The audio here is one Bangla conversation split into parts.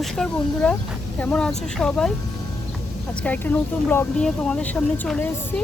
নমস্কার বন্ধুরা, কেমন আছো সবাই? আজকে একটা নতুন ব্লগ নিয়ে তোমাদের সামনে চলে এসেছি।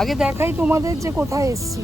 আগে দেখাই তোমাদের যে কোথায় এসেছি।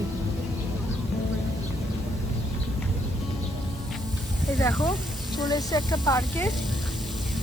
এই দেখো, চলে এসেছে একটা পার্কে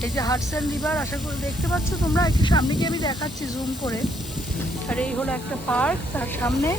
এই যে হাটসান রিভার আশা করি দেখতে পাচ্ছ তোমরা? একটু সামনে গিয়ে আমি দেখাচ্ছি জুম করে। আর এই হলো একটা পার্ক তার সামনে।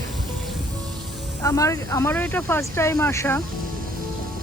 আমার, আমারও এটা ফার্স্ট টাইম আসা।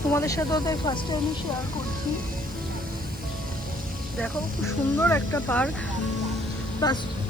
তোমাদের সাথেও তাই ফার্স্ট টাইমই শেয়ার করছি। দেখো, খুব সুন্দর একটা পার্ক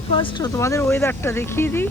ফার্স্ট তোমাদের ওয়েদারটা দেখিয়ে দিই।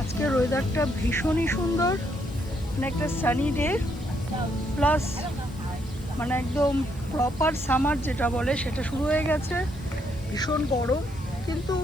আজকের ওয়েদারটা ভীষণই সুন্দর। মানে একটা সানি ডে প্লাস মানে একদম প্রপার সামার যেটা বলে, সেটা শুরু হয়ে গেছে। ভীষণ গরম। কিন্তু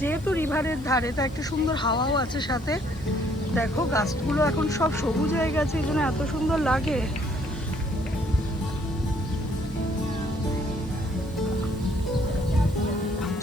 যেহেতু রিভারের ধারে তা একটা সুন্দর হাওয়াও আছে সাথে। দেখো, গাছগুলো এখন সব সবুজ হয়ে গেছে। জন্য এত সুন্দর লাগে।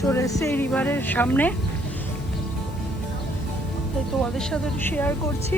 চলে এসছে এই রিভারের সামনে। তাই তোমাদের সাথে শেয়ার করছি।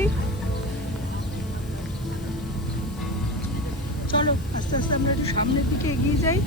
চলো, আস্তে আস্তে আমরা একটু সামনের দিকে এগিয়ে যাই।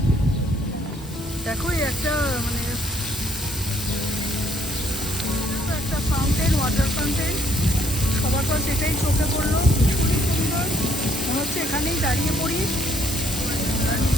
দেখো একটা মানে একটা ফাউন্টেন ওয়াটার ফাউন্টেন সবার পর সেটাই চোখে পড়ল। খুবই সুন্দর। মনে হচ্ছে এখানেই দাঁড়িয়ে পড়ি।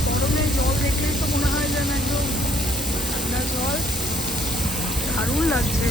গরমে জল দেখলেই তো মনে হয় যেন একদম ঠান্ডা জল। দারুণ লাগছে।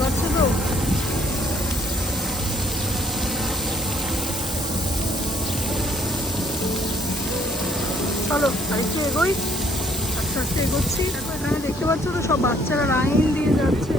পারছ তো? চলো, আরেকটু এগোই। আস্তে আস্তে এগোচ্ছি। এখানে দেখতে পাচ্ছ তো সব বাচ্চারা লাইন দিয়ে যাচ্ছে।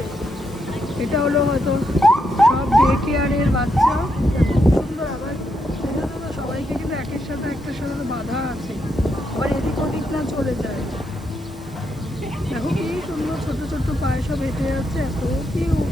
এটা হলো হয়তো সব ডে কেয়ারের বাচ্চা। সুন্দর আবার। তো সবাইকে কিন্তু একের সাথে একটার সাথে তো বাধা আছে। আবার এদিক ওদিক না চলে যায়। দেখো কি সুন্দর ছোট ছোট পায়ে সব হেঁটে যাচ্ছে, এত কিউট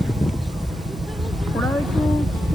ওরাও একটু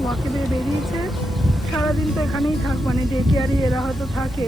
ওয়াকে দিয়ে বেরিয়েছে। সারাদিন তো এখানেই থাক মানে ডে কেয়ারই এরা হয়তো থাকে।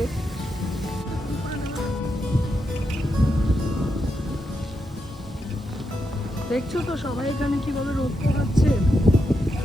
দেখছ তো সবাই এখানে কীভাবে রোদ পোহাচ্ছে?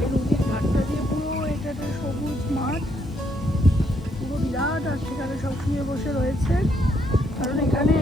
এই নদীর ঘাটটা দিয়ে পুরো এটা সবুজ মাঠ। আর সেখানে সব শুয়ে বসে রয়েছে। কারণ এখানে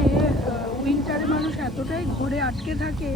উইন্টারে মানুষ এতটাই ঘরে, আটকে থাকে,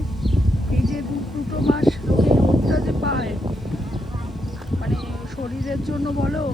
এই যে দুটো মাস লোকে রোদটা যে পায় মানে শরীরের জন্য বলো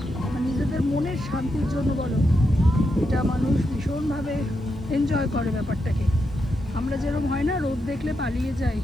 নিজেদের মনের শান্তির জন্য বলো, এটা মানুষ ভীষণভাবে এনজয় করে ব্যাপারটাকে। আমরা যেরকম হয় না, রোদ দেখলে পালিয়ে যাই।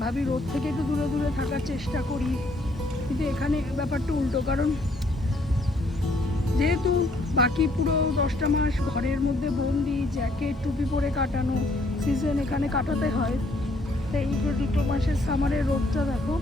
ভাবি রোদ থেকে একটু দূরে দূরে থাকার চেষ্টা করি। কিন্তু এখানে ব্যাপারটা উল্টো, কারণ যেহেতু বাকি পুরো দশটা মাস ঘরের মধ্যে বন্দি জ্যাকেট টুপি পরে কাটানো সিজন এখানে কাটাতে হয়, তাই এই দুটো মাসের সামারের রোদটা দেখো,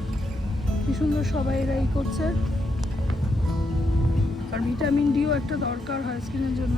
কি সুন্দর সবাই এরা এই করছে। আর ভিটামিন ডিও একটা দরকার হয় স্কিনের জন্য।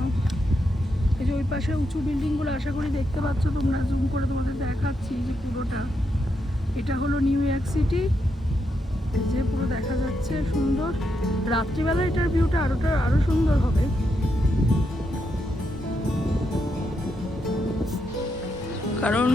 এই যে ওই পাশে উঁচু বিল্ডিংগুলো আশা করি দেখতে পাচ্ছ তোমরা জুম করে তোমাদের দেখাচ্ছি যে পুরোটা। এটা হলো নিউ ইয়র্ক সিটি এই যে পুরো দেখা যাচ্ছে সুন্দর। রাত্রিবেলা এটার ভিউটা আরোটা আরও সুন্দর হবে। কারণ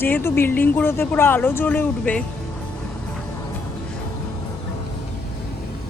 যেহেতু বিল্ডিংগুলোতে পুরো আলো জ্বলে উঠবে,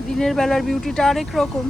দিনের বেলার বিউটিটা আরেক রকম।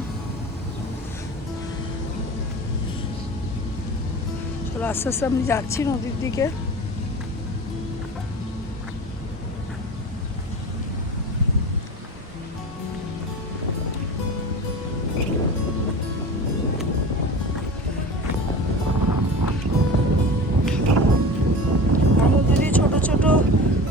চলো আস্তে আস্তে আমি যাচ্ছি নদীর দিকে।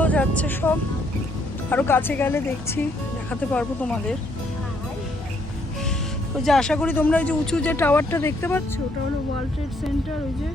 হয় যাচ্ছে সব। আরও কাছে গেলে দেখছি, দেখাতে পারব তোমাদের। ওই যে আশা করি তোমরা ওই যে উঁচু যে টাওয়ারটা দেখতে পাচ্ছ, ওটা হলো ওয়ার্ল্ড ট্রেড সেন্টার, ওই যে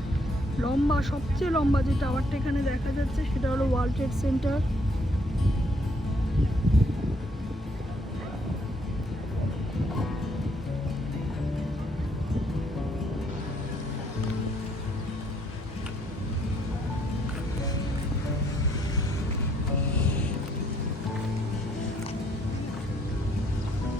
লম্বা, সবচেয়ে লম্বা যে টাওয়ারটা এখানে দেখা যাচ্ছে, সেটা হলো ওয়ার্ল্ড ট্রেড সেন্টার।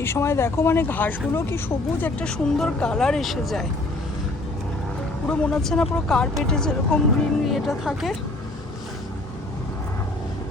এই সময় দেখো মানে ঘাসগুলো কি সবুজ একটা সুন্দর কালার এসে যায়। পুরো মনে হচ্ছে না পুরো কার্পেটে যেরকম গ্রিন এটা থাকে।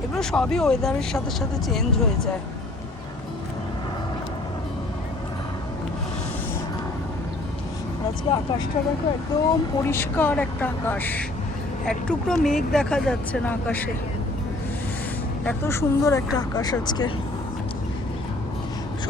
এগুলো সবই ওয়েদারের সাথে সাথে চেঞ্জ হয়ে যায়। আজকে আকাশটা দেখো একদম পরিষ্কার একটা আকাশ। এক টুকরো মেঘ দেখা যাচ্ছে না আকাশে। এত সুন্দর একটা আকাশ আজকে।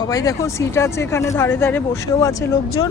সবাই দেখো সিট আছে এখানে, ধারে ধারে বসেও আছে লোকজন।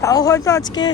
তাও হয়তো আজকে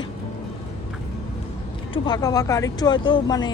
একটু ফাঁকা ফাঁকা, আরেকটু হয়তো মানে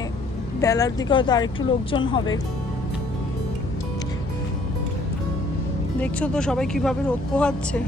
বেলার দিকে হয়তো আরেকটু লোকজন হবে। দেখছ তো সবাই কীভাবে রোদ পোহাচ্ছে।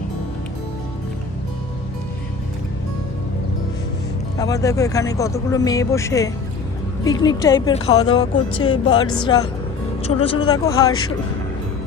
আবার দেখো এখানে কতগুলো মেয়ে বসে পিকনিক টাইপের খাওয়া দাওয়া করছে বার্ডসরা ছোট ছোট দেখো হাঁস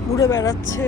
ঘুরে বেড়াচ্ছে।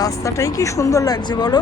রাস্তাটাই কি সুন্দর লাগছে বলো?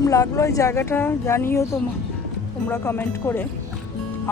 কিরম লাগল এই জায়গাটা জানিও তোমা, তোমরা কমেন্ট করে।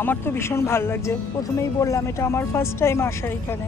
আমার তো ভীষণ ভালো লাগছে। প্রথমেই বললাম, এটা আমার ফার্স্ট টাইম আসা এখানে।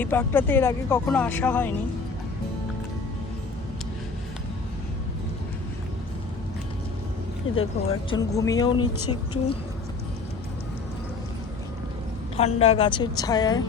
এই পার্কটাতে এর আগে কখনো আসা হয়নি। দেখো, একজন ঘুমিয়েও নিচ্ছে একটু। ঠান্ডা গাছের ছায়ায়।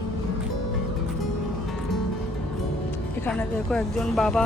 এখানে দেখো একজন বাবা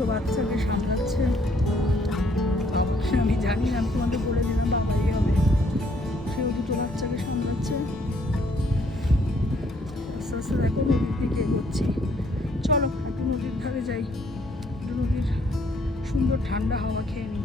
দুটো বাচ্চাকে সামলাচ্ছে। আমি জানি না, আমি তোমাদের বলে দিলাম, বাবাই হবে। সেও দুটো বাচ্চাকে সামলাচ্ছে। আস্তে আস্তে দেখো নদীর দিকে এগোচ্ছি। চলো, একটু নদীর ধারে যাই। একটু নদীর সুন্দর ঠান্ডা হাওয়া খেয়ে নিই।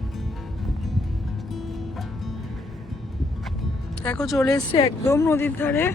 দেখো, চলে এসছে একদম নদীর ধারে।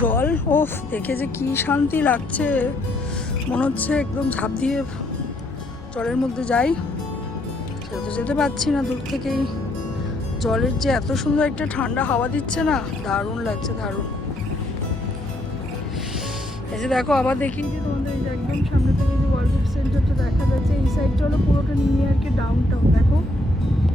জল, ওফ, দেখে যে কি শান্তি লাগছে। মনে হচ্ছে একদম ঝাঁপ দিয়ে জলের মধ্যে যাই, সেটা তো যেতে পারছি না দূর থেকেই। জলের যে এত সুন্দর একটা ঠান্ডা হাওয়া দিচ্ছে না, দারুণ লাগছে, দারুণ। এই যে দেখো, আবার দেখি যে তোমাদের এই যে একদম সামনে থেকে যে ওয়ার্ল্ড সেন্টারটা দেখা যাচ্ছে, এই সাইডটা হলো পুরোটা নিউ ইয়র্কের ডাউন টাউন দেখো।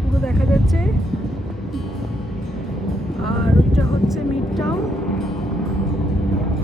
পুরো দেখা যাচ্ছে। আর ওইটা হচ্ছে মিড টাউন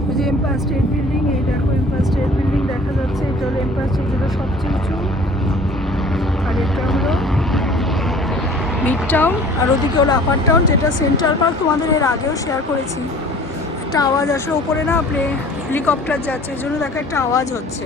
ওই যে এম্পায়ার স্টেট বিল্ডিং এই এম্পায়ার স্টেট বিল্ডিং দেখা যাচ্ছে, এটা হলো এম্পায়ার যেটা সবচেয়ে উঁচু। আর এটা হলো মিড টাউন আর ওদিকে হলো আপার টাউন যেটা সেন্ট্রাল পার্ক তোমাদের এর আগেও শেয়ার করেছি। একটা আওয়াজ আসে, ওপরে না আপনি হেলিকপ্টার যাচ্ছে এই জন্য দেখো একটা আওয়াজ হচ্ছে।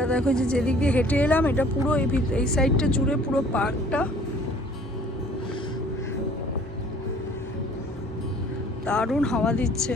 এটা দেখো যে যেদিক দিয়ে হেঁটে এলাম, এটা পুরো এই এই সাইডটা জুড়ে পুরো পার্কটা। দারুণ হাওয়া দিচ্ছে।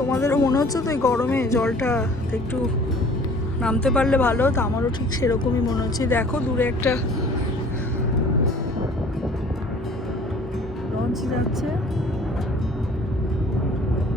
তোমাদেরও মনে হচ্ছে তো এই গরমে জলটা একটু নামতে পারলে ভালো, তো আমারও ঠিক সেরকমই মনে হচ্ছে। দেখো, দূরে একটা লঞ্চ যাচ্ছে।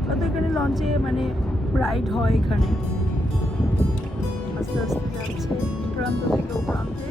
হয়তো এখানে লঞ্চে মানে রাইড হয় এখানে। আস্তে আস্তে যাচ্ছে, প্রান্ত থেকে ও প্রান্তে।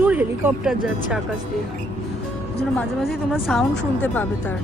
প্রচুর হেলিকপ্টার যাচ্ছে আকাশ দিয়ে। জন্য মাঝে মাঝেই তোমরা সাউন্ড শুনতে পাবে তার।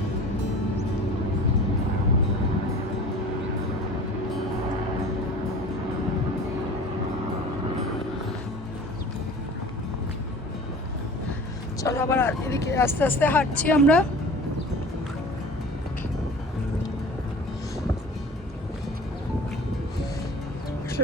চলো আবার এদিকে আস্তে আস্তে হাঁটছি আমরা।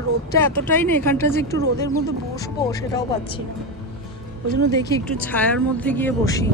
রোদটা এতটাই না, এখানটা যে একটু রোদের মধ্যে বসবো সেটাও পাচ্ছি না। ওই জন্য দেখি একটু ছায়ার মধ্যে গিয়ে বসি।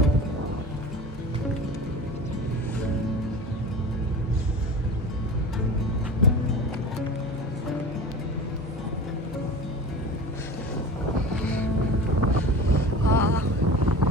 আহ,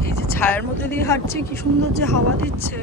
এই যে ছায়ার মধ্যে দিয়ে হাঁটছে কি সুন্দর যে হাওয়া দিচ্ছে।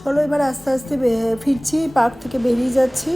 চলো এবার আস্তে আস্তে ফিরছি পার্ক থেকে বেরিয়ে যাচ্ছি।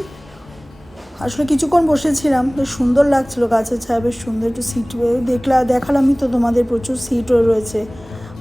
আসলে কিছুক্ষণ বসেছিলাম, বেশ সুন্দর লাগছিল গাছের ছায়া, বেশ সুন্দর একটু সিট দেখলা, দেখালামই তো তোমাদের প্রচুর সিটও রয়েছে।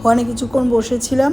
ওখানে কিছুক্ষণ বসেছিলাম,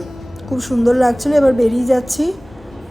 খুব সুন্দর লাগছিল, এবার বেরিয়ে যাচ্ছি।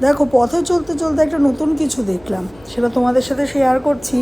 দেখো, পথে চলতে চলতে একটা নতুন কিছু দেখলাম, সেটা তোমাদের সাথে শেয়ার করছি।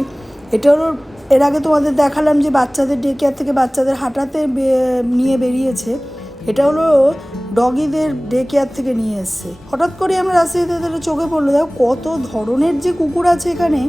এটা হলো এর আগে তোমাদের দেখালাম যে বাচ্চাদের ডে কেয়ার থেকে বাচ্চাদের হাঁটাতে নিয়ে বেরিয়েছে। এটা হলো ডগিদের ডে কেয়ার থেকে নিয়ে এসছে। হঠাৎ করে আমরা রাস্তায় চোখে পড়ল, দেখো কত ধরনের যে কুকুর আছে এখানে।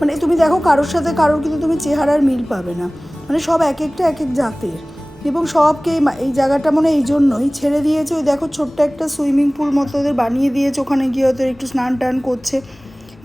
মানে তুমি দেখো কারোর সাথে কারোর কিন্তু তুমি চেহারার মিল পাবে না। মানে সব এক একটা, এক এক জাতের। এবং সবকে এই জায়গাটা মানে এই জন্যই ছেড়ে দিয়েছে। ওই দেখো ছোট্ট একটা সুইমিং পুল মতো ওদের বানিয়ে দিয়েছে। ওখানে গিয়ে ওদের একটু স্নান টান করছে।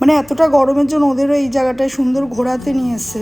মানে এতটা গরমের জন্য ওদেরও এই জায়গাটায় সুন্দর ঘোরাতে নিয়ে এসছে।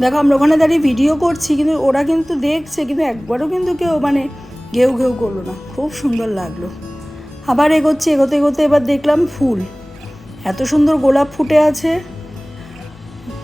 দেখো আমরা ওখানে দাঁড়িয়ে ভিডিও করছি, কিন্তু ওরা কিন্তু দেখছে, কিন্তু একবারও কিন্তু কেউ মানে ঘেউ ঘেউ করল না। খুব সুন্দর লাগল। আবার এগোচ্ছে, এগোতে এগোতে এবার দেখলাম ফুল। এত সুন্দর গোলাপ ফুটে আছে।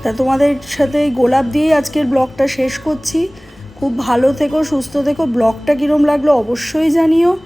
তা তোমাদের সাথে এই গোলাপ দিয়েই আজকের ব্লগটা শেষ করছি। খুব ভালো থেকো, সুস্থ থেকো। ব্লগটা কীরম লাগল অবশ্যই জানিও।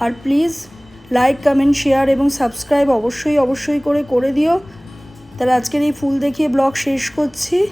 আর প্লিজ লাইক, কমেন্ট, শেয়ার এবং সাবস্ক্রাইব অবশ্যই অবশ্যই করে করে দিও। তাহলে আজকের এই ফুল দেখিয়ে ব্লগ শেষ করছি।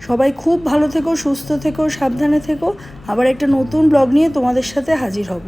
সবাই খুব ভালো থেকো, সুস্থ থেকো, সাবধানে থেকো। আবার একটা নতুন ব্লগ নিয়ে তোমাদের সাথে হাজির হব।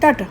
টাটা।